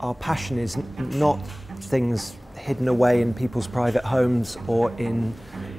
our passion is not things hidden away in people's private homes or in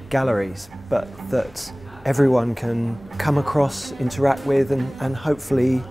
galleries, but that everyone can come across, interact with, and, and hopefully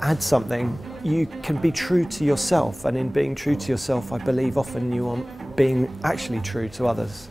add something. You can be true to yourself, and in being true to yourself, I believe often you are being actually true to others.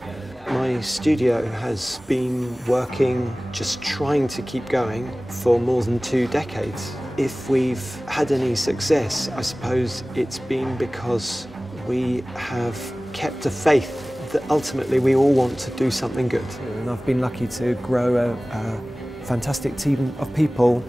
My studio has been working, just trying to keep going for more than two decades. If we've had any success, I suppose it's been because we have kept a faith that ultimately we all want to do something good. And I've been lucky to grow a, a fantastic team of people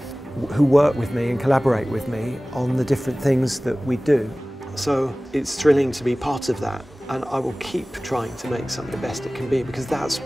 who work with me and collaborate with me on the different things that we do. So it's thrilling to be part of that and I will keep trying to make something the best it can be because that's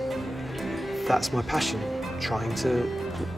that's my passion, trying to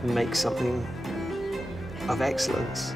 make something of excellence.